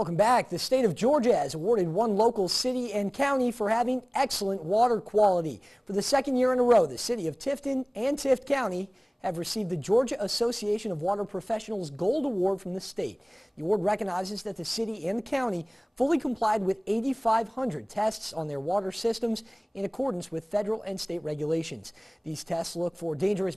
Welcome back. The state of Georgia has awarded one local city and county for having excellent water quality. For the second year in a row, the city of Tifton and Tift County have received the Georgia Association of Water Professionals Gold Award from the state. The award recognizes that the city and the county fully complied with 8,500 tests on their water systems in accordance with federal and state regulations. These tests look for dangerous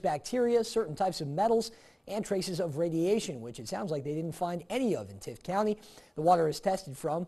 bacteria, certain types of metals, and traces of radiation, which it sounds like they didn't find any of in Tift County. The water is tested from,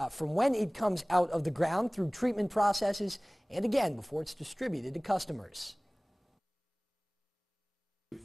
uh, from when it comes out of the ground through treatment processes and again before it's distributed to customers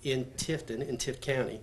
in Tifton, in Tift County,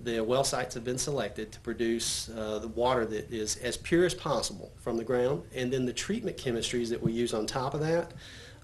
the well sites have been selected to produce uh, the water that is as pure as possible from the ground, and then the treatment chemistries that we use on top of that,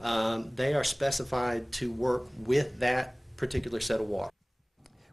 um, they are specified to work with that particular set of water.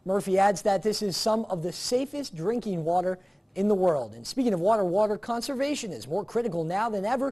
Murphy adds that this is some of the safest drinking water in the world. And speaking of water, water conservation is more critical now than ever.